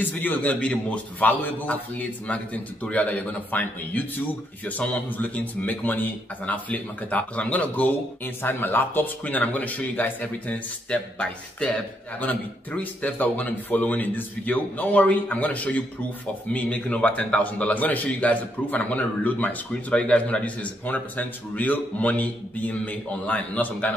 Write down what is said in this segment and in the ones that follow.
This video is going to be the most valuable affiliate marketing tutorial that you're going to find on YouTube if you're someone who's looking to make money as an affiliate marketer. Because I'm going to go inside my laptop screen and I'm going to show you guys everything step by step. There are going to be three steps that we're going to be following in this video. Don't worry, I'm going to show you proof of me making over $10,000. I'm going to show you guys the proof and I'm going to reload my screen so that you guys know that this is 100% real money being made online, not some kind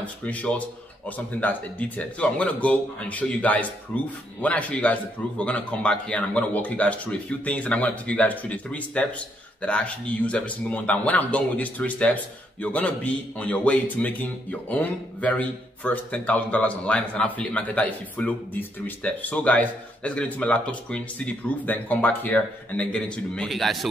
of screenshots or something that's edited. So I'm gonna go and show you guys proof. When I show you guys the proof, we're gonna come back here and I'm gonna walk you guys through a few things and I'm gonna take you guys through the three steps that I actually use every single month. And when I'm done with these three steps, you're gonna be on your way to making your own very first $10,000 online as an affiliate marketer if you follow these three steps. So guys, let's get into my laptop screen, see the proof, then come back here and then get into the main. Okay guys, so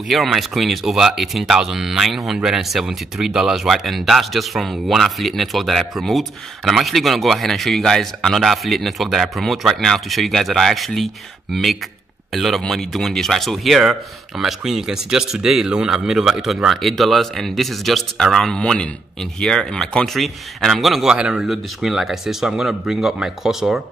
here on my screen is over $18,973, right? And that's just from one affiliate network that I promote. And I'm actually gonna go ahead and show you guys another affiliate network that I promote right now to show you guys that I actually make a lot of money doing this, right? So here on my screen, you can see just today alone, I've made over $808 and this is just around morning in here in my country. And I'm gonna go ahead and reload the screen like I said. So I'm gonna bring up my cursor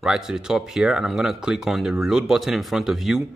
right to the top here and I'm gonna click on the reload button in front of you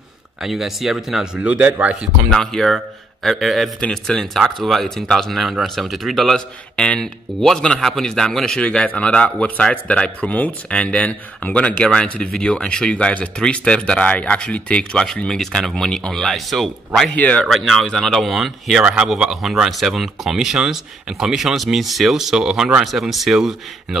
and you can see everything has reloaded, right? If you come down here, everything is still intact over $18,973 and what's gonna happen is that I'm gonna show you guys another website that I promote and then I'm gonna get right into the video and show you guys the three steps that I actually take to actually make this kind of money online. So right here right now is another one. Here I have over 107 commissions and commissions means sales. So 107 sales in the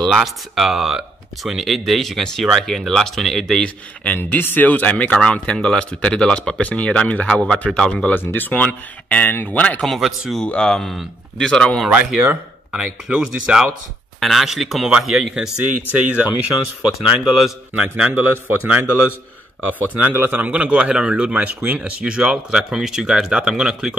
last uh 28 days. You can see right here in the last 28 days. And these sales i make around 10 dollars to 30 dollars per person here that means i have over three thousand dollars in this one. And when i come over to um, this other one right here and i close this out and I actually come over here you can see it says uh, commissions 49 dollars 99 dollars 49 dollars uh, $49 and I'm gonna go ahead and reload my screen as usual because I promised you guys that. I'm gonna click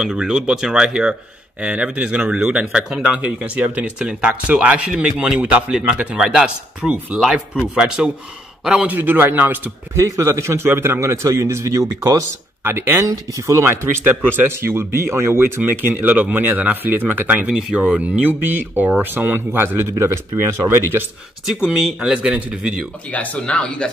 on the reload button right here and everything is going to reload. And if i come down here you can see everything is still intact. So i actually make money with affiliate marketing right? That's proof live proof right? So what i want you to do right now is to pay close attention to everything i'm going to tell you in this video because at the end, if you follow my three-step process, you will be on your way to making a lot of money as an affiliate marketer, even if you're a newbie or someone who has a little bit of experience already. Just stick with me and let's get into the video. Okay guys, so now you guys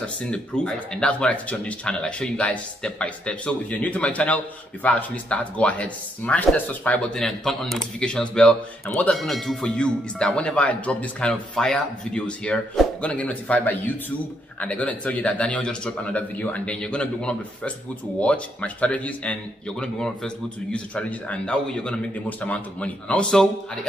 have seen the proof, right? And that's what I teach on this channel. I show you guys step by step. So if you're new to my channel, before I actually start, go ahead, smash that subscribe button and turn on notifications bell. And what that's gonna do for you is that whenever I drop this kind of fire videos here, you're gonna get notified by YouTube and they're gonna tell you that Daniel just dropped another video and then you're gonna be one of the first people to watch my strategies and you're be one of the first people to use the strategies and that way you're gonna make the most amount of money. And also, at the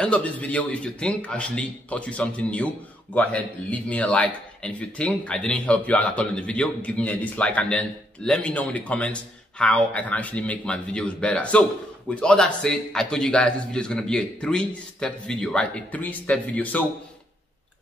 end of this video, if you think I actually taught you something new, go ahead, leave me a like. And if you think I didn't help you out at all in the video, give me a dislike and then let me know in the comments how I can actually make my videos better. So, with all that said, I told you guys this video is gonna be a three-step video, right? A three-step video. So,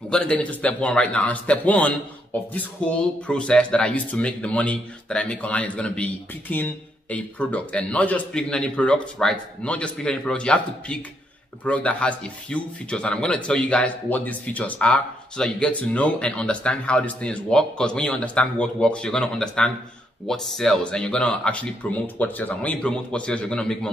we're gonna get into step one right now. And step one of this whole process that I use to make the money that I make online is going to be picking a product and not just picking any product, right? Not just picking any product. You have to pick a product that has a few features and I'm going to tell you guys what these features are so that you get to know and understand how these things work because when you understand what works, you're going to understand what sells and you're going to actually promote what sells and when you promote what sells, you're going to make more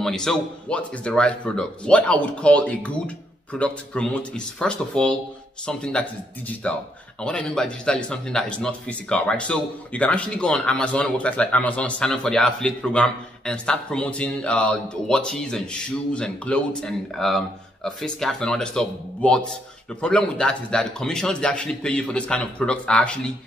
money. So what is the right product? What I would call a good product to promote is first of all, something that is digital. And what I mean by digital is something that is not physical, right? So you can actually go on Amazon, websites like Amazon, sign up for the affiliate program and start promoting uh, watches and shoes and clothes and um, uh, face caps and other stuff. But the problem with that is that the commissions they actually pay you for this kind of products are actually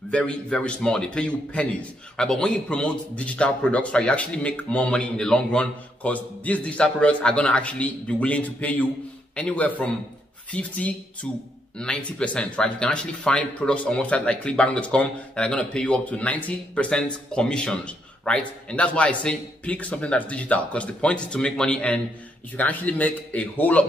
very, very small. They pay you pennies, right? But when you promote digital products, right, you actually make more money in the long run because these digital products are going to actually be willing to pay you anywhere from 50 to 90%, right? You can actually find products on websites like clickbank.com that are going to pay you up to 90% commissions, right? And that's why I say pick something that's digital because the point is to make money and if you can actually make a whole lot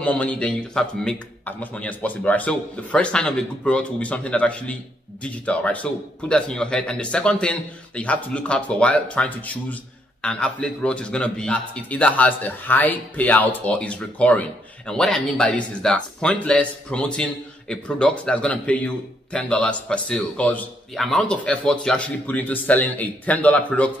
more money, then you just have to make as much money as possible, right? So the first sign of a good product will be something that's actually digital, right? So put that in your head. And the second thing that you have to look out for while trying to choose an affiliate product is going to be that it either has a high payout or is recurring. And what I mean by this is that pointless promoting a product that's going to pay you $10 per sale because the amount of effort you actually put into selling a $10 product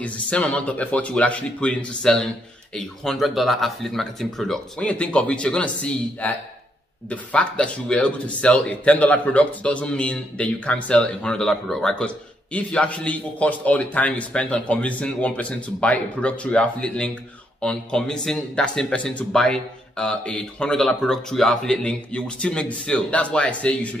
is the same amount of effort you will actually put into selling a $100 affiliate marketing product. When you think of it, you're going to see that the fact that you were able to sell a $10 product doesn't mean that you can't sell a $100 product, right? Because if you actually focused all the time you spent on convincing one person to buy a product through your affiliate link, on convincing that same person to buy uh, a hundred dollar product through your affiliate link, you will still make the sale. That's why I say you should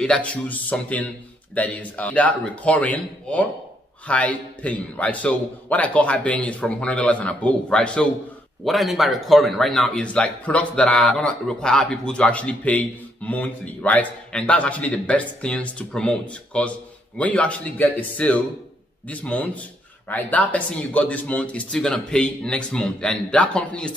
either choose something that is uh, either recurring or high paying, right? So what I call high paying is from hundred dollars and above, right? So what I mean by recurring right now is like products that are gonna require people to actually pay monthly, right? And that's actually the best things to promote because when you actually get a sale this month, right, that person you got this month is still gonna pay next month, and that company is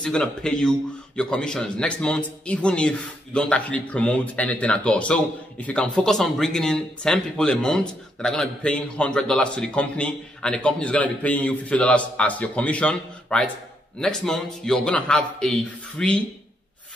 still gonna pay you your commissions next month, even if you don't actually promote anything at all. So if you can focus on bringing in 10 people a month that are gonna be paying $100 to the company, and the company is gonna be paying you $50 as your commission, right? Next month, you're gonna have a free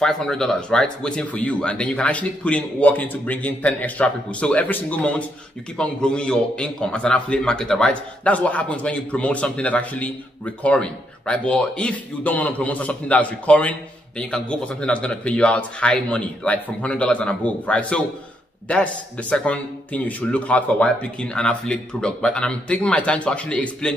$500, right? Waiting for you. And then you can actually put in work into bringing 10 extra people. So every single month, you keep on growing your income as an affiliate marketer, right? That's what happens when you promote something that's actually recurring, right? But if you don't want to promote something that's recurring, then you can go for something that's going to pay you out high money, like from $100 and above, right? So that's the second thing you should look out for while picking an affiliate product, right? And I'm taking my time to actually explain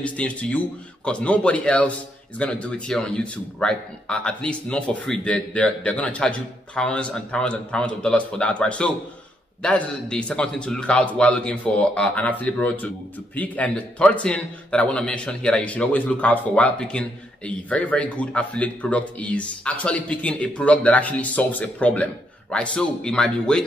these things to you because nobody else is gonna do it here on YouTube, right? At least not for free. They're they're, they're gonna charge you thousands and thousands and thousands of dollars for that, right? So that's the second thing to look out while looking for uh, an affiliate product to, to pick. And the third thing that I want to mention here that you should always look out for while picking a very, very good affiliate product is actually picking a product that actually solves a problem, right? So it might be weight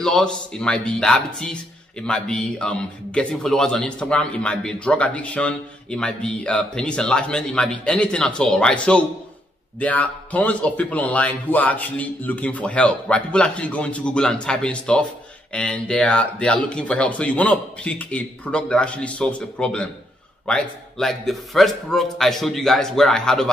loss, it might be diabetes, it might be um, getting followers on Instagram. It might be drug addiction. It might be uh, penis enlargement. It might be anything at all, right? So there are tons of people online who are actually looking for help, right? People actually go into Google and type in stuff and they are, they are looking for help. So you want to pick a product that actually solves a problem, right? Like the first product I showed you guys where I had over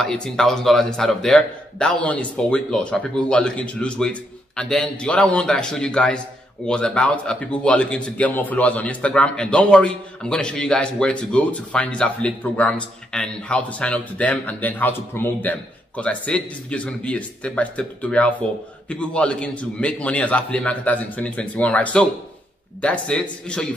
$18,000 inside of there, that one is for weight loss, right? People who are looking to lose weight. And then the other one that I showed you guys was about uh, people who are looking to get more followers on Instagram. And don't worry, I'm going to show you guys where to go to find these affiliate programs and how to sign up to them and then how to promote them. Because I said this video is going to be a step-by-step -step tutorial for people who are looking to make money as affiliate marketers in 2021, right? So that's it. Make sure you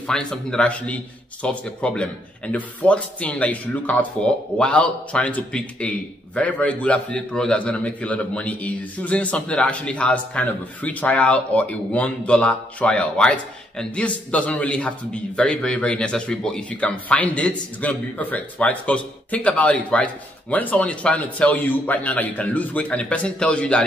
find something that actually solves a problem. And the fourth thing that you should look out for while trying to pick a very, very good affiliate product that's going to make you a lot of money is choosing something that actually has kind of a free trial or a $1 trial, right? And this doesn't really have to be very, very, very necessary, but if you can find it, it's going to be perfect, right? Because think about it, right? When someone is trying to tell you right now that you can lose weight and the person tells you that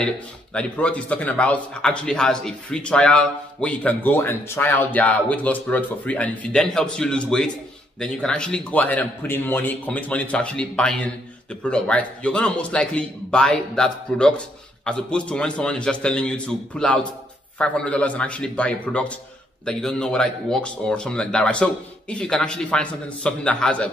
it, that the product is talking about actually has a free trial where you can go and try out their weight loss product for free. And if it then helps you lose weight, then you can actually go ahead and put in money, commit money to actually buying the product, right? You're gonna most likely buy that product as opposed to when someone is just telling you to pull out $500 and actually buy a product that you don't know whether it works or something like that, right? So if you can actually find something something that has a,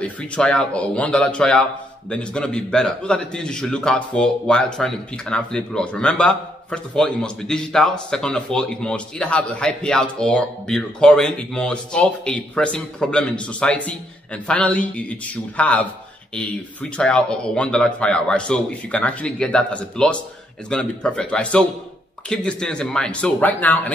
a free trial or a one dollar trial, then it's gonna be better. Those are the things you should look out for while trying to pick an affiliate product. Remember, first of all, it must be digital. Second of all, it must either have a high payout or be recurring. It must solve a pressing problem in the society. And finally, it should have a free trial or one dollar trial, right? So if you can actually get that as a plus, it's gonna be perfect, right? So keep these things in mind. So right now, I know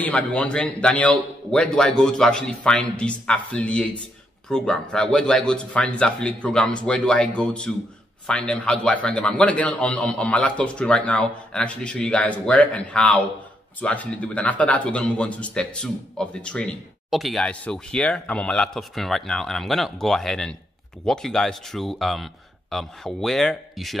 you might be wondering, Daniel, where do I go to actually find these affiliate programs, right? Where do I go to find these affiliate programs? Where do I go to find them? How do I find them? I'm gonna get on, on, on my laptop screen right now and actually show you guys where and how to actually do it. And after that, we're gonna move on to step two of the training. Okay guys, so here I'm on my laptop screen right now and I'm gonna go ahead and walk you guys through um, um, where you should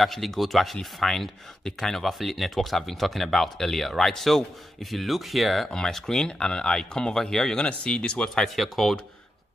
actually go to actually find the kind of affiliate networks I've been talking about earlier, right? So if you look here on my screen and I come over here, you're gonna see this website here called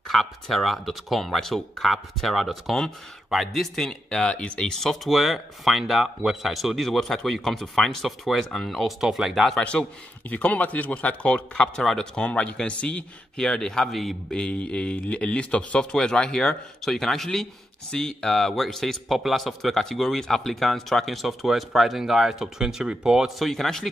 capterra.com, right? So capterra.com, right? This thing uh, is a software finder website. So this is a website where you come to find softwares and all stuff like that, right? So if you come over to this website called capterra.com, right, you can see here they have a, a, a, a list of softwares right here. So you can actually see uh, where it says popular software categories, applicants, tracking softwares, pricing guides, top 20 reports. So you can actually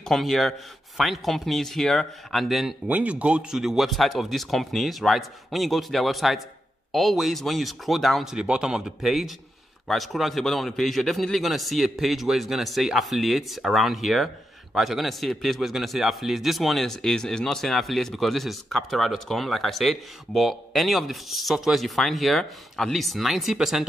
come here, find companies here, and then when you go to the website of these companies, right, when you go to their website, always when you scroll down to the bottom of the page, right, scroll down to the bottom of the page, you're definitely to see a page where it's to say affiliates around here right? You're gonna see a place where it's gonna say affiliates. This one is is, is not saying affiliates because this is Capterra.com, like I said. But any of the softwares you find here, at least 90%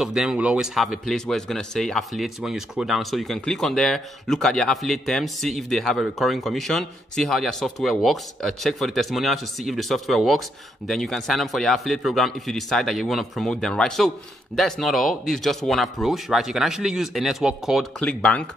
of them will always have a place where it's gonna say affiliates when you scroll down. So you can click on there, look at their affiliate terms, see if they have a recurring commission, see how their software works, uh, check for the testimonials to see if the software works. Then you can sign up for the affiliate program if you decide that you want to promote them, right? So that's not all. This is just one approach, right? You can actually use a network called ClickBank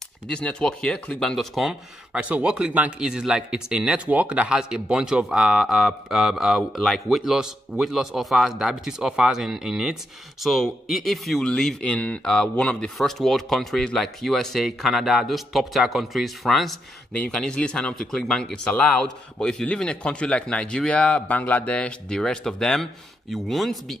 this network here, clickbank.com, right? So what ClickBank is is like it's a network that has a bunch of uh, uh, uh, uh, like weight loss, weight loss offers, diabetes offers in in it. So if you live in uh, one of the first world countries like USA, Canada, those top tier countries, France, then you can easily sign up to ClickBank. It's allowed. But if you live in a country like Nigeria, Bangladesh, the rest of them, you won't be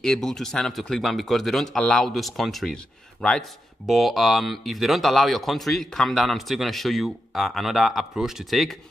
able to sign up to ClickBank because they don't allow those countries, right? But um, if they don't allow your country, calm down. I'm still going to show you uh, another approach to take.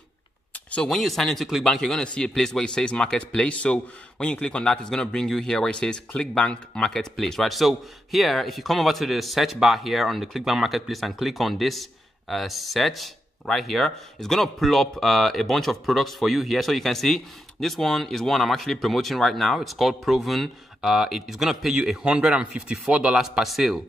So when you sign into ClickBank, you're going to see a place where it says Marketplace. So when you click on that, it's going to bring you here where it says ClickBank Marketplace, right? So here, if you come over to the search bar here on the ClickBank Marketplace and click on this uh, search right here, it's going to pull up uh, a bunch of products for you here. So you can see this one is one I'm actually promoting right now. It's called Proven. Uh, it, it's going to pay you $154 per sale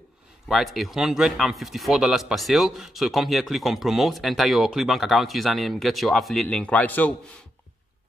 right? $154 per sale. So come here, click on promote, enter your ClickBank account username, get your affiliate link, right? So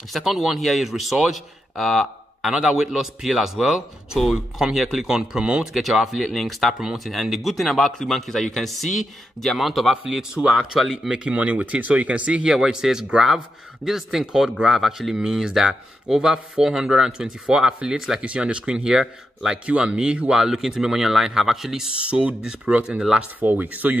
the second one here is Resurge. Uh, another weight loss pill as well. So come here, click on promote, get your affiliate link, start promoting. And the good thing about ClickBank is that you can see the amount of affiliates who are actually making money with it. So you can see here where it says Grav. This thing called Grav actually means that over 424 affiliates, like you see on the screen here, like you and me who are looking to make money online have actually sold this product in the last four weeks. So you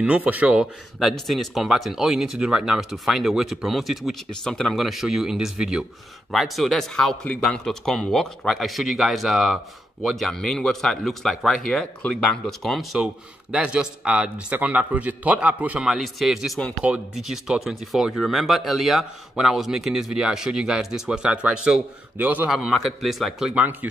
know for sure that this thing is converting. All you need to do right now is to find a way to promote it, which is something I'm going to show you in this video, right? So that's how clickbank.com works, right? I showed you guys uh, what their main website looks like right here, clickbank.com. So that's just uh, the second approach. The third approach on my list here is this one called Digistore24. If you remember earlier when I was making this video, I showed you guys this website, right? So they also have a marketplace like ClickBank. You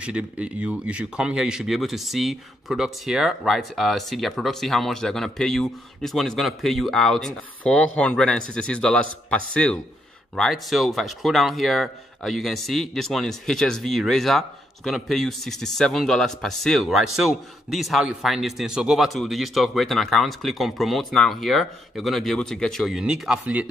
should you you should come here. You should be able to see products here, right? Uh, see their products, see how much they're gonna pay you. This one is gonna pay you out $466 per sale right? So if I scroll down here, uh, you can see this one is HSV Eraser. It's going to pay you $67 per sale, right? So this is how you find this thing. So go over to the Digistore, create an account, click on promote now here. You're going to be able to get your unique affiliate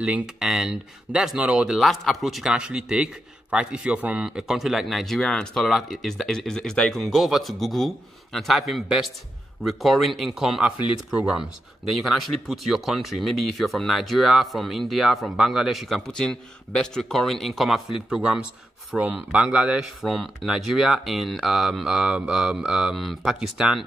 link. And that's not all. The last approach you can actually take, right? If you're from a country like Nigeria and stuff like that, is, is, is, is that you can go over to Google and type in best recurring income affiliate programs. Then you can actually put your country. Maybe if you're from Nigeria, from India, from Bangladesh, you can put in best recurring income affiliate programs from Bangladesh, from Nigeria, in um, um, um, um Pakistan,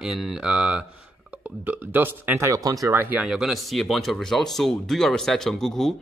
in uh, just enter your country right here and you're going to see a bunch of results. So do your research on Google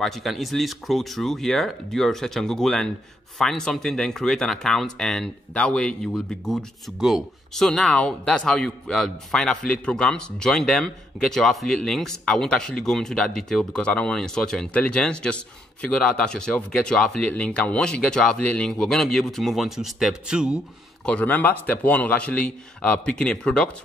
right? You can easily scroll through here, do your research on Google and find something, then create an account and that way you will be good to go. So now that's how you uh, find affiliate programs, join them, get your affiliate links. I won't actually go into that detail because I don't want to insult your intelligence. Just figure it out as yourself, get your affiliate link. And once you get your affiliate link, we're going to be able to move on to step two, because remember, step one was actually uh, picking a product,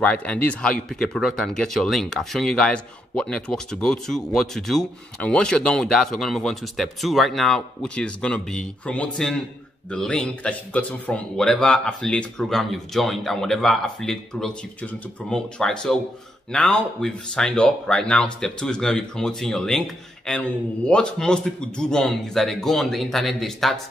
right? And this is how you pick a product and get your link. I've shown you guys what networks to go to, what to do. And once you're done with that, we're going to move on to step two right now, which is going to be promoting the link that you've gotten from whatever affiliate program you've joined and whatever affiliate product you've chosen to promote, right? So now we've signed up, right now step two is going to be promoting your link. And what most people do wrong is that they go on the internet, they start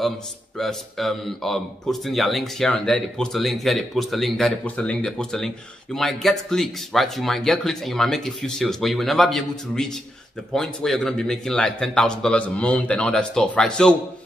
um, uh, um, um, posting their links here and there. They post a link here, they post a link there, they post a link, they post a link. You might get clicks, right? You might get clicks and you might make a few sales, but you will never be able to reach the point where you're going to be making like $10,000 a month and all that stuff, right? So,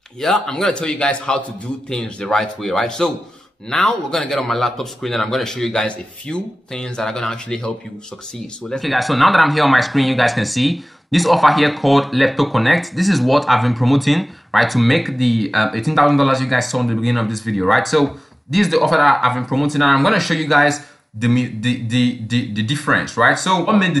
yeah, I'm going to tell you guys how to do things the right way, right? So, now we're going to get on my laptop screen and I'm going to show you guys a few things that are going to actually help you succeed. So let's okay guys, so now that I'm here on my screen, you guys can see this offer here called Lepto Connect. This is what I've been promoting, right? To make the uh, $18,000 you guys saw in the beginning of this video, right? So this is the offer that I've been promoting and I'm going to show you guys the, the, the, the, the difference, right? So what made the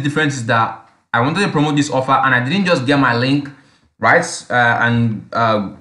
difference is that I wanted to promote this offer and I didn't just get my link, right? Uh, and uh,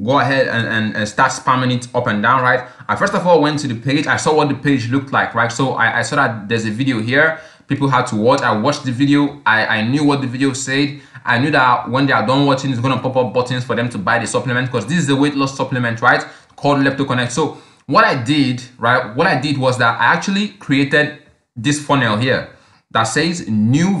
go ahead and, and, and, start spamming it up and down, right? I first of all went to the page. I saw what the page looked like, right? So I, I saw that there's a video here people had to watch. I watched the video. I, I knew what the video said. I knew that when they are done watching, it's going to pop up buttons for them to buy the supplement because this is the weight loss supplement, right? Called Lepto Connect. So what I did, right? What I did was that I actually created this funnel here that says new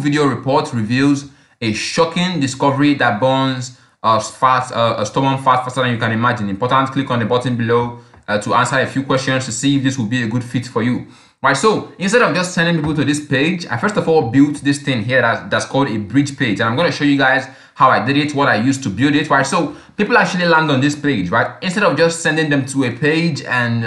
video report reveals a shocking discovery that burns uh, fat, uh, a stubborn fat faster than you can imagine. Important, click on the button below uh, to answer a few questions to see if this will be a good fit for you. Right, so instead of just sending people to this page, I first of all built this thing here that's, that's called a bridge page. And I'm going to show you guys how I did it, what I used to build it, right? So people actually land on this page, right? Instead of just sending them to a page and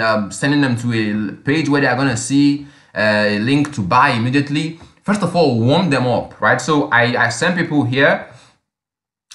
um, sending them to a page where they're going to see uh, a link to buy immediately, first of all, warm them up, right? So I, I send people here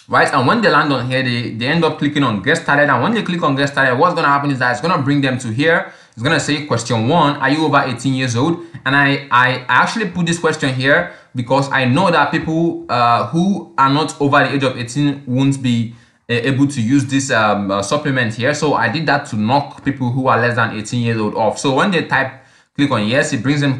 right? And when they land on here, they, they end up clicking on get started. And when they click on get started, what's going to happen is that it's going to bring them to here. It's to say question one, are you over 18 years old? And I, I actually put this question here because I know that people uh, who are not over the age of 18 won't be uh, able to use this um, uh, supplement here. So I did that to knock people who are less than 18 years old off. So when they type, click on yes, it brings them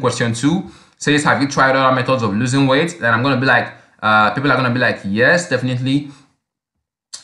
question two, says, have you tried other methods of losing weight? Then I'm to be like, uh, people are to be like, yes, definitely.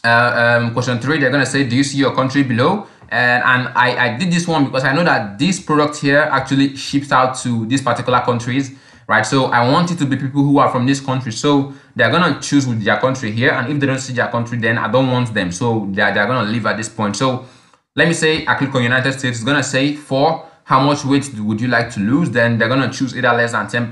Uh, um, question three, they're to say, do you see your country below? And, and I, I did this one because I know that this product here actually ships out to these particular countries, right? So I want it to be people who are from this country. So they're to choose with their country here. And if they don't see their country, then I don't want them. So they're, they're to leave at this point. So let me say I click on United States. It's to say for how much weight would you like to lose? Then they're to choose either less than 10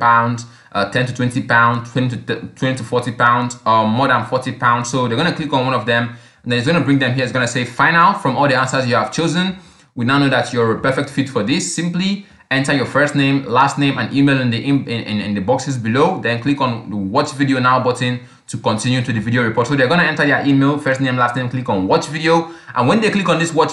pounds, uh, 10 to 20 pounds, 20 to, 20 to 40 pounds, or more than 40 pounds. So they're to click on one of them and then it's going to bring them here. It's going to say final from all the answers you have chosen. We now know that you're a perfect fit for this. Simply enter your first name, last name, and email in the in, in, in the boxes below. Then click on the watch video now button to continue to the video report. So they're going to enter their email, first name, last name, click on watch video. And when they click on this watch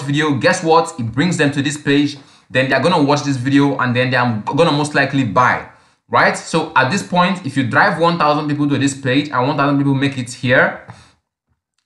video, guess what? It brings them to this page. Then they're going to watch this video and then they're going to most likely buy right? So at this point, if you drive 1,000 people to this page and 1,000 people make it here,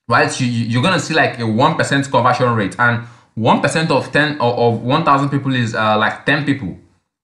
right? You, you're gonna see like a 1% conversion rate and 1% of 10 of, of 1,000 people is uh, like 10 people,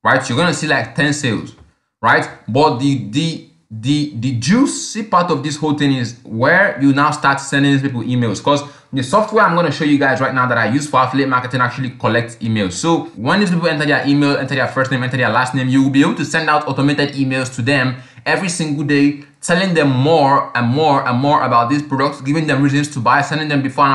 right? You're gonna see like 10 sales, right? But the, the, the, the juicy part of this whole thing is where you now start sending these people emails because the software I'm going to show you guys right now that I use for affiliate marketing actually collects emails. So when these people enter their email, enter their first name, enter their last name, you will be able to send out automated emails to them every single day, telling them more and more and more about these products, giving them reasons to buy, sending them before and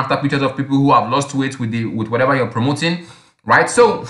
after pictures of people who have lost weight with the with whatever you're promoting, right? So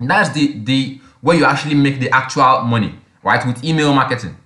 that's the the where you actually make the actual money, right? With email marketing.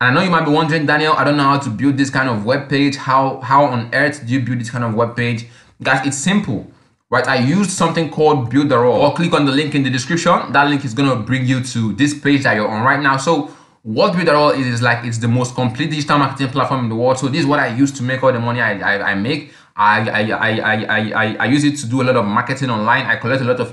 And I know you might be wondering, Daniel, I don't know how to build this kind of web page. How how on earth do you build this kind of web page? Guys, it's simple, right? I used something called Builderall. Or click on the link in the description. That link is gonna bring you to this page that you're on right now. So what Builderall is is like it's the most complete digital marketing platform in the world. So this is what I use to make all the money I, I, I make. I, I, I, I, I, I use it to do a lot of marketing online. I collect a lot of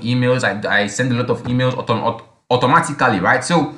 emails. I, I send a lot of emails autom automatically, right? So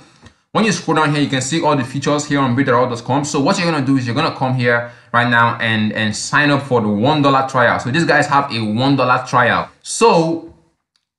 when you scroll down here, you can see all the features here on builderall.com. So what you're gonna do is you're gonna come here right now and, and sign up for the $1 trial. So these guys have a $1 trial. So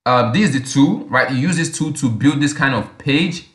uh, this is the tool, right? You use this tool to build this kind of page,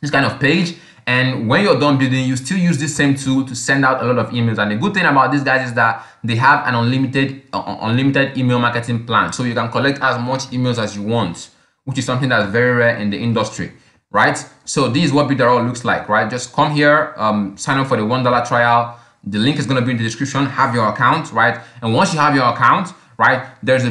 this kind of page. And when you're done building, you still use this same tool to send out a lot of emails. And the good thing about these guys is that they have an unlimited, uh, unlimited email marketing plan. So you can collect as much emails as you want, which is something that's very rare in the industry right? So this is what Builderall looks like, right? Just come here, um, sign up for the $1 trial. The link is going to be in the description. Have your account, right? And once you have your account, right, there's a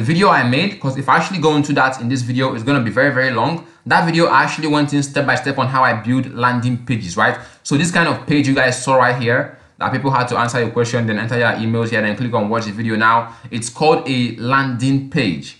video I made because if I actually go into that in this video, it's going to be very, very long. That video I actually went in step by step on how I build landing pages, right? So this kind of page you guys saw right here, that people had to answer your question, then enter your emails here, then click on watch the video now. It's called a landing page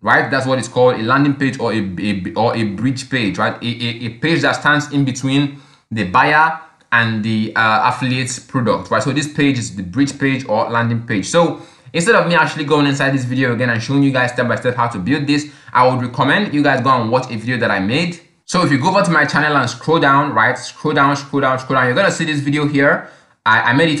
right? That's what it's called a landing page or a, a or a bridge page, right? A, a, a, page that stands in between the buyer and the uh, affiliate's product, right? So this page is the bridge page or landing page. So instead of me actually going inside this video again and showing you guys step by step how to build this, I would recommend you guys go and watch a video that I made. So if you go over to my channel and scroll down, right? Scroll down, scroll down, scroll down, you're gonna see this video here. I, I made it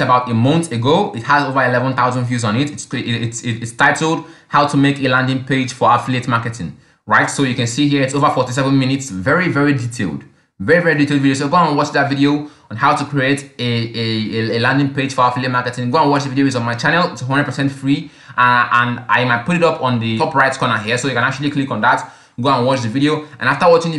about a month ago. It has over 11,000 views on it. It's, it's, it's titled How to Make a Landing Page for Affiliate Marketing, right? So you can see here, it's over 47 minutes, very, very detailed, very very detailed video. So go and watch that video on how to create a, a, a landing page for affiliate marketing. Go and watch the video. On my channel. It's 100 percent free. Uh, and i might put it up on the top right corner here so you can actually click on that. Go and watch the video. And after watching the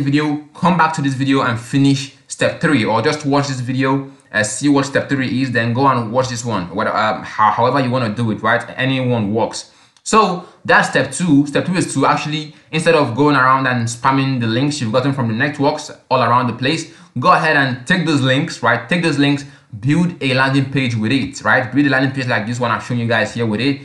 video come back to this video and finish step three or just watch this video uh, see what step three is then go and watch this one. Whatever uh, however you want to do it right? Anyone works so that's step two. Step two is to actually, instead of going around and spamming the links you've gotten from the networks all around the place, go ahead and take those links, right? Take those links, build a landing page with it, right? Build a landing page like this one I'm showing you guys here with it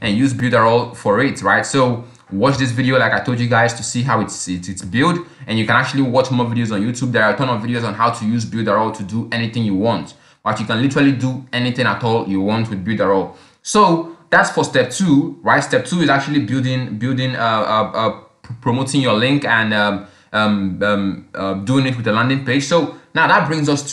and use Builderall for it, right? So watch this video like I told you guys to see how it's, it's, it's built and you can actually watch more videos on YouTube. There are a ton of videos on how to use Builderall to do anything you want, but you can literally do anything at all you want with Builderall. So that's for step two, right? Step two is actually building, building, uh, uh, uh promoting your link and um, um, um, uh, doing it with a landing page. So now that brings us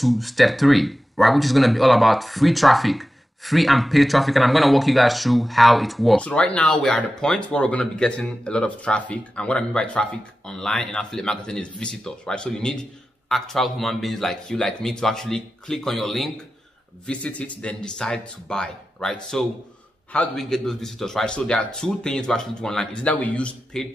to step three, right? Which is going to be all about free traffic, free and paid traffic. And I'm going to walk you guys through how it works. So right now we are at the point where we're going to be getting a lot of traffic. And what I mean by traffic online in affiliate marketing is visitors, right? So you need actual human beings like you, like me to actually click on your link, visit it, then decide to buy, right? So how do we get those visitors, right? So there are two things we actually do online. Is that we use paid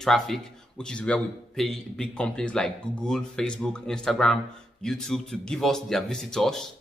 traffic, which is where we pay big companies like Google, Facebook, Instagram, YouTube to give us their visitors,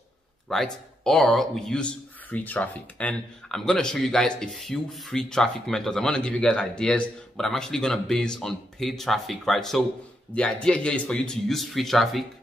right? Or we use free traffic. And I'm going to show you guys a few free traffic methods. I'm going to give you guys ideas, but I'm actually going to base on paid traffic, right? So the idea here is for you to use free traffic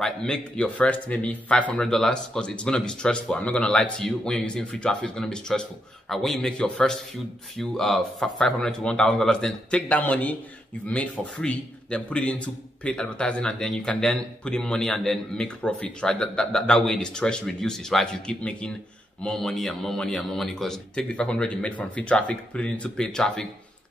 right? Make your first maybe $500 because it's going to be stressful. I'm not going to lie to you. When you're using free traffic, it's going to be stressful. Right? When you make your first few, few, uh, 500 to $1,000, then take that money you've made for free, then put it into paid advertising and then you can then put in money and then make profit, right? That, that, that, that way the stress reduces, right? You keep making more money and more money and more money because take the 500 you made from free traffic, put it into paid traffic,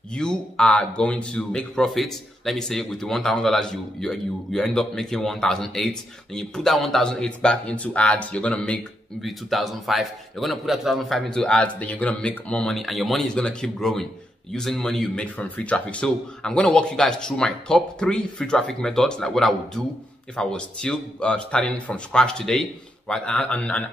you are going to make profits. Let me say with the one thousand dollars, you you you end up making one thousand eight. Then you put that one thousand eight back into ads. You're gonna make maybe two thousand five. You're gonna put that two thousand five into ads. Then you're gonna make more money, and your money is gonna keep growing using money you made from free traffic. So I'm gonna walk you guys through my top three free traffic methods, like what I would do if I was still uh, starting from scratch today, right? And, and,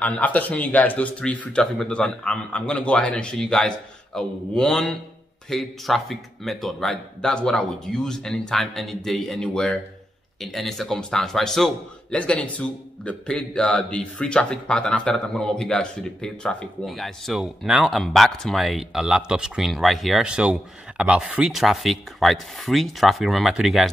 and after showing you guys those three free traffic methods, I'm, I'm gonna go ahead and show you guys a one paid traffic method, right? That's what I would use anytime, any day, anywhere, in any circumstance, right? So let's get into the paid, uh, the free traffic part, and after that, I'm gonna walk you guys through the paid traffic one. Hey guys, so now I'm back to my uh, laptop screen right here. So about free traffic, right? Free traffic. Remember, I told you guys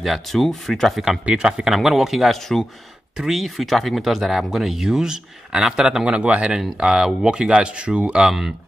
there are two: free traffic and paid traffic, and I'm gonna walk you guys through three free traffic methods that I'm gonna use, and after that, I'm gonna go ahead and uh, walk you guys through um,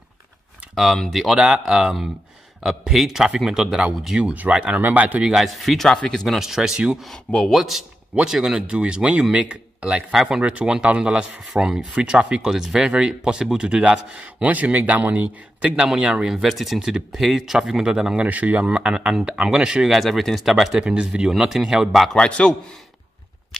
um, the other um, a paid traffic method that I would use, right? And remember, I told you guys, free traffic is going to stress you. But what, what you're going to do is when you make like 500 to $1,000 from free traffic, because it's very, very possible to do that. Once you make that money, take that money and reinvest it into the paid traffic method that I'm going to show you. And, and, and I'm going to show you guys everything step by step in this video, nothing held back, right? So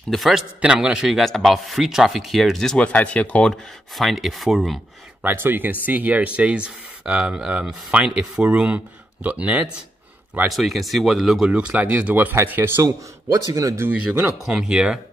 the first thing I'm going to show you guys about free traffic here is this website here called Find a Forum, right? So you can see here it says um, um, findaforum.net, right? So you can see what the logo looks like. This is the website here. So what you're going to do is you're going to come here,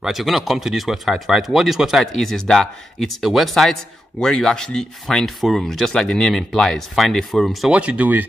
right? You're going to come to this website, right? What this website is, is that it's a website where you actually find forums, just like the name implies, find a forum. So what you do is,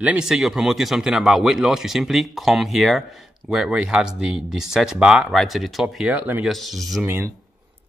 let me say you're promoting something about weight loss. You simply come here where, where it has the, the search bar right to the top here. Let me just zoom in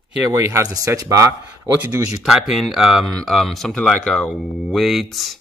here where it has the search bar, what you do is you type in um, um, something like a weight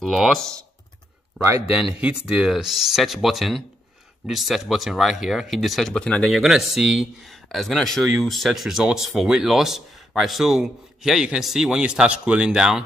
loss, right? Then hit the search button, this search button right here, hit the search button, and then you're gonna see, it's gonna show you search results for weight loss, right? So here you can see when you start scrolling down,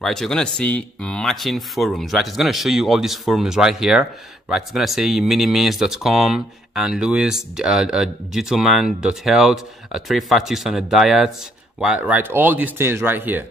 right? You're going to see matching forums, right? It's going to show you all these forums right here, right? It's going to say minimins.com and Lewis, uh, uh, gentleman.health, uh, three fat on a diet? Right? All these things right here,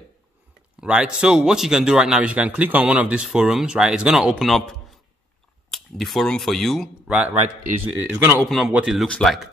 right? So what you can do right now is you can click on one of these forums, right? It's going to open up the forum for you, right? Right? It's, it's going to open up what it looks like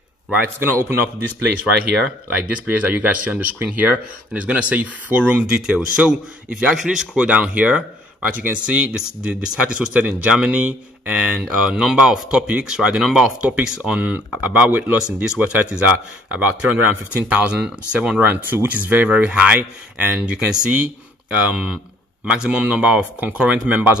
right? It's going to open up this place right here, like this place that you guys see on the screen here. And it's going to say forum details. So if you actually scroll down here, right? You can see this, the, the site is hosted in Germany and uh, number of topics, right? The number of topics on about weight loss in this website is uh, about 315,702, which is very, very high. And you can see, um, maximum number of concurrent members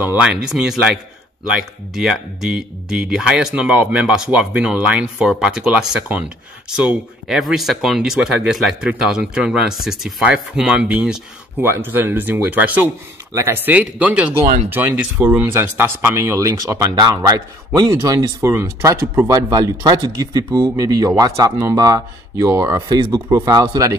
online. This means like like the, the, the, the highest number of members who have been online for a particular second. So every second, this website gets like 3,365 human beings who are interested in losing weight, right? So, like I said, don't just go and join these forums and start spamming your links up and down, right? When you join these forums, try to provide value. Try to give people maybe your WhatsApp number, your uh, Facebook profile so that they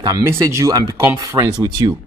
can message you and become friends with you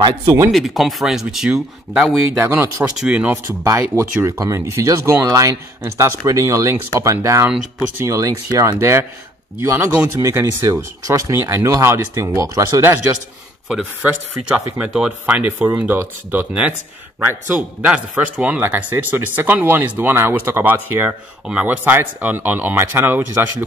right? So when they become friends with you, that way they're going to trust you enough to buy what you recommend. If you just go online and start spreading your links up and down, posting your links here and there, you are not going to make any sales. Trust me, I know how this thing works, right? So that's just for the first free traffic method, findaforum.net, right? So that's the first one, like I said. So the second one is the one I always talk about here on my website, on, on, on my channel, which is actually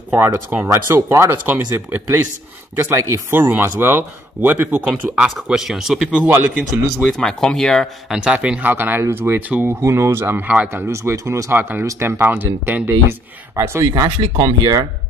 Quora.com, right? So Quora.com is a, a place, just like a forum as well, where people come to ask questions. So people who are looking to lose weight might come here and type in, how can I lose weight? Who, who knows, um, how I can lose weight? Who knows how I can lose 10 pounds in 10 days, right? So you can actually come here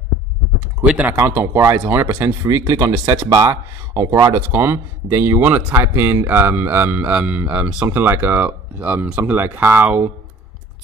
create an account on Quora. It's 100% free. Click on the search bar on Quora.com. Then you want to type in um, um, um, um, something like a um, something like how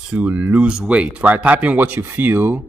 to lose weight. Right? Type in what you feel.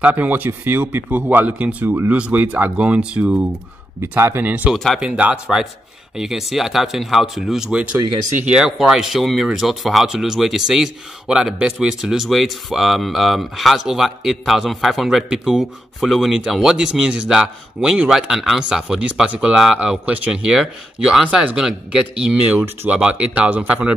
Type in what you feel. People who are looking to lose weight are going to be typing in. So type in that, right? And you can see I typed in how to lose weight. So you can see here, Quora is showing me results for how to lose weight. It says, what are the best ways to lose weight? Um, um, has over 8,500 people following it. And what this means is that when you write an answer for this particular uh, question here, your answer is going to get emailed to about 8,500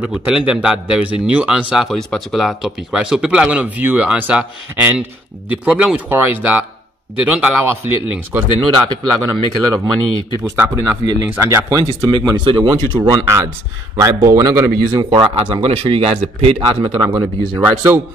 people telling them that there is a new answer for this particular topic, right? So people are going to view your answer. And the problem with Quora is that they don't allow affiliate links because they know that people are going to make a lot of money people start putting affiliate links and their point is to make money so they want you to run ads right? But we're not going to be using Quora ads. I'm going to show you guys the paid ads method i'm going to be using right? So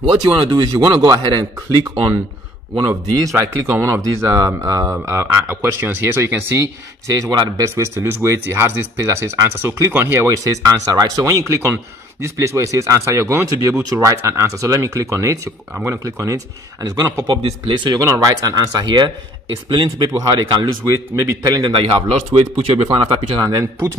what you want to do is you want to go ahead and click on one of these right? Click on one of these um, uh, uh, questions here. So you can see it says what are the best ways to lose weight. It has this place that says answer. So click on here where it says answer right? So when you click on this place where it says answer, you're going to be able to write an answer. So let me click on it. I'm going to click on it and it's going to pop up this place. So you're going to write an answer here, explaining to people how they can lose weight, maybe telling them that you have lost weight, put your before and after pictures and then put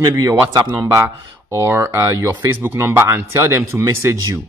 maybe your WhatsApp number or uh, your Facebook number and tell them to message you,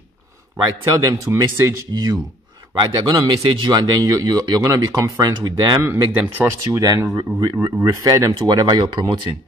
right? Tell them to message you right? They're going to message you and then you, you, you're going to become friends with them, make them trust you, then re re refer them to whatever you're promoting,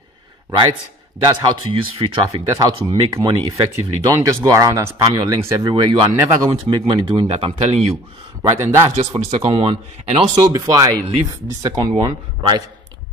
right? That's how to use free traffic. That's how to make money effectively. Don't just go around and spam your links everywhere. You are never going to make money doing that. I'm telling you, right? And that's just for the second one. And also before I leave the second one, right?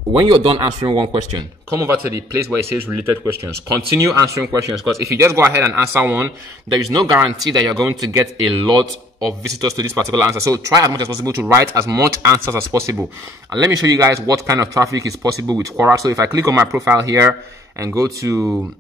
When you're done answering one question, come over to the place where it says related questions. Continue answering questions because if you just go ahead and answer one, there is no guarantee that you're going to get a lot of visitors to this particular answer. So try as much as possible to write as much answers as possible. And let me show you guys what kind of traffic is possible with Quora. So if I click on my profile here and go to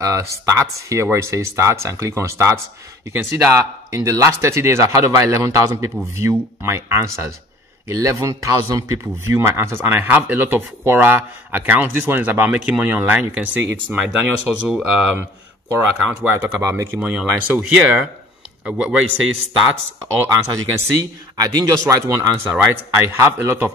uh, stats here where it says stats and click on stats, you can see that in the last 30 days, I've had over 11,000 people view my answers. 11,000 people view my answers and I have a lot of Quora accounts. This one is about making money online. You can see it's my Daniel's Hustle um, Quora account where I talk about making money online. So here, uh, where it says stats all answers you can see i didn't just write one answer right i have a lot of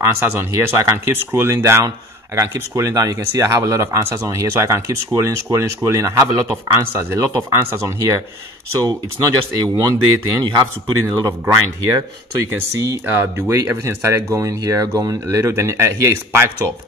answers on here so i can keep scrolling down I can keep scrolling down. You can see I have a lot of answers on here. So I can keep scrolling, scrolling, scrolling. I have a lot of answers, a lot of answers on here. So it's not just a one day thing. You have to put in a lot of grind here. So you can see uh, the way everything started going here, going a little, then uh, here is spiked up.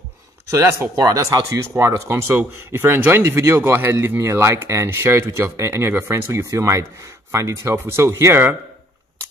So that's for Quora. That's how to use Quora.com. So if you're enjoying the video, go ahead, leave me a like and share it with your any of your friends who you feel might find it helpful. So here,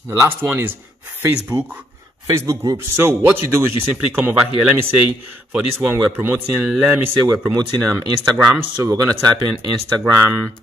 the last one is Facebook. Facebook groups. So what you do is you simply come over here. Let me say for this one, we're promoting, let me say we're promoting um, Instagram. So we're going to type in Instagram,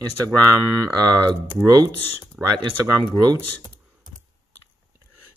Instagram uh, growth, right? Instagram growth.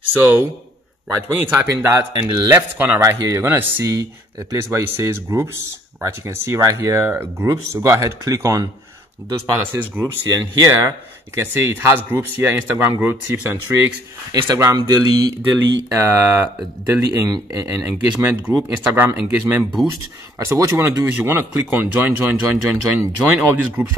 So, right, when you type in that in the left corner right here, you're going to see a place where it says groups, right? You can see right here groups. So go ahead, click on those that says groups and here. You can see it has groups here instagram group tips and tricks instagram daily daily uh daily in, in engagement group instagram engagement boost. Right, so what you want to do is you want to click on join join join join join join all these groups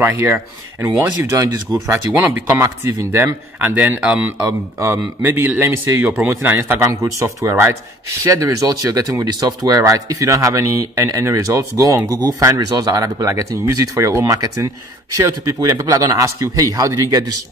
right here. And once you've joined these groups right you want to become active in them. And then um, um um maybe let me say you're promoting an instagram group software right? Share the results you're getting with the software right? If you don't have any any, any results go on google find results that other people are getting. Use it for your own marketing share to people, then people are going to ask you, hey, how did you get this,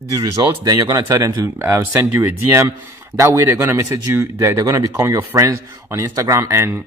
these results? Then you're going to tell them to uh, send you a DM. That way they're going to message you, they're, they're going to become your friends on Instagram and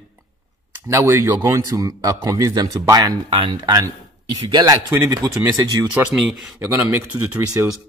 that way you're going to uh, convince them to buy and, and, and if you get like 20 people to message you, trust me, you're going to make two to three sales,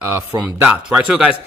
uh, from that, right? So guys,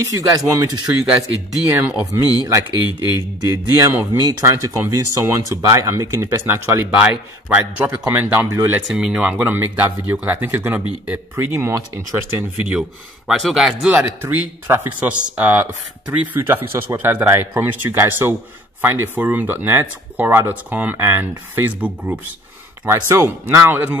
if you guys want me to show you guys a DM of me, like a, a, a, DM of me trying to convince someone to buy and making the person actually buy, right? Drop a comment down below letting me know. I'm going to make that video because I think it's going to be a pretty much interesting video, right? So guys, those are the three traffic source, uh, three free traffic source websites that I promised you guys. So findaforum.net, Quora.com and Facebook groups, right? So now let's move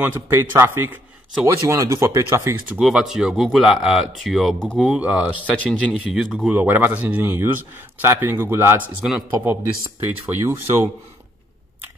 on to paid traffic. So what you want to do for paid traffic is to go over to your Google, uh, uh, to your Google uh, search engine. If you use Google or whatever search engine you use, type in Google Ads. It's going to pop up this page for you. So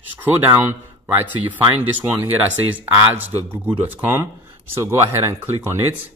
scroll down, right, till you find this one here that says ads.google.com. So go ahead and click on it,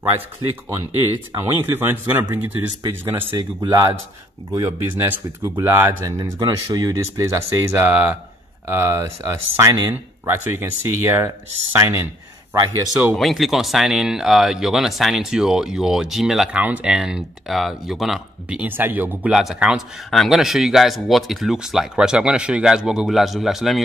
right? Click on it. And when you click on it, it's going to bring you to this page. It's going to say Google Ads, grow your business with Google Ads. And then it's going to show you this place that says, uh, uh, uh sign in, right? So you can see here, sign in right here. So when you click on sign in, uh, you're gonna sign into your, your Gmail account and uh, you're gonna be inside your Google Ads account. And I'm gonna show you guys what it looks like, right? So I'm gonna show you guys what Google Ads looks like. So let me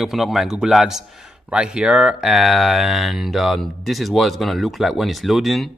open up my Google Ads right here. And um, this is what it's gonna look like when it's loading.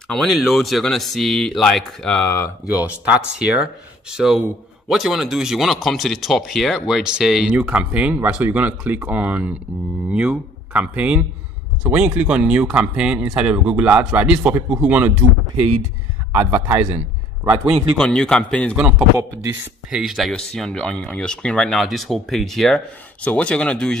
And when it loads, you're gonna see like uh, your stats here. So what you want to do is you want to come to the top here where it says new campaign, right? So you're going to click on new campaign so when you click on new campaign inside of Google Ads, right, this is for people who want to do paid advertising, right? When you click on new campaign, it's going to pop up this page that you see on, the, on, on your screen right now, this whole page here. So what you're going to do is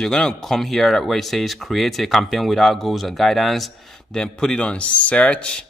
you're going to come here where it says create a campaign without goals or guidance, then put it on search,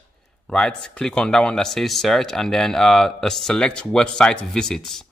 right? Click on that one that says search and then uh, select website visits,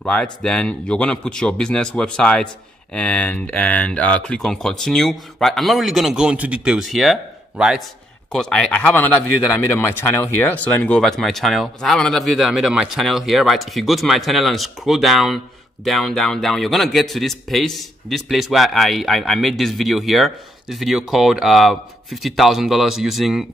right? Then you're going to put your business website, and and uh, click on continue right? I'm not really gonna go into details here right? Because I, I have another video that I made on my channel here so let me go over to my channel. I have another video that I made on my channel here right? If you go to my channel and scroll down down down down you're gonna get to this place this place where I I, I made this video here this video called uh, $50,000 using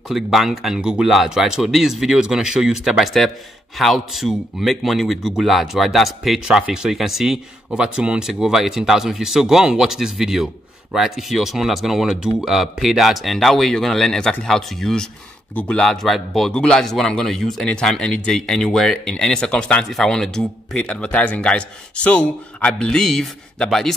ClickBank and Google Ads, right? So this video is going to show you step by step how to make money with Google Ads, right? That's paid traffic. So you can see over two months ago, over 18,000 views. So go and watch this video, right? If you're someone that's going to want to do uh, paid ads and that way you're going to learn exactly how to use Google Ads, right? But Google Ads is what I'm going to use anytime, any day, anywhere, in any circumstance if I want to do paid advertising, guys. So I believe that by this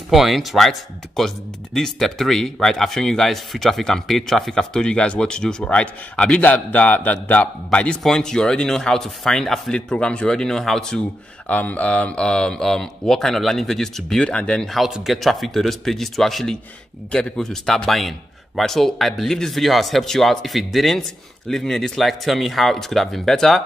point, right, because this step three, right, I've shown you guys free traffic and paid traffic. I've told you guys what to do, right? I believe that, that, that, that by this point, you already know how to find affiliate programs. You already know how to, um, um, um, um, what kind of landing pages to build and then how to get traffic to those pages to actually get people to start buying right? So I believe this video has helped you out. If it didn't, leave me a dislike. Tell me how it could have been better.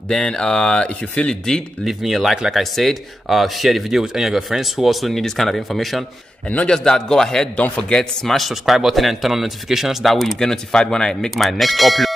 Then uh, if you feel it did, leave me a like, like I said. Uh, share the video with any of your friends who also need this kind of information. And not just that, go ahead. Don't forget, smash subscribe button and turn on notifications. That way you get notified when I make my next upload.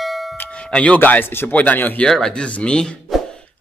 And yo guys, it's your boy Daniel here, right? This is me.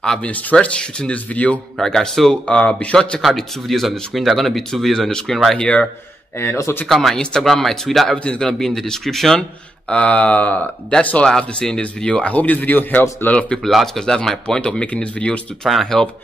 I've been stressed shooting this video, right guys? So uh, be sure to check out the two videos on the screen. There are to be two videos on the screen right here. And also check out my Instagram, my Twitter. Everything is going to be in the description. Uh, that's all I have to say in this video. I hope this video helps a lot of people out because that's my point of making these videos to try and help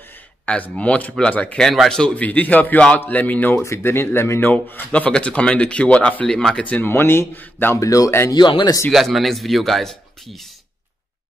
as much people as I can, right? So if it did help you out, let me know. If it didn't, let me know. Don't forget to comment the keyword affiliate marketing money down below. And you, I'm going to see you guys in my next video, guys. Peace.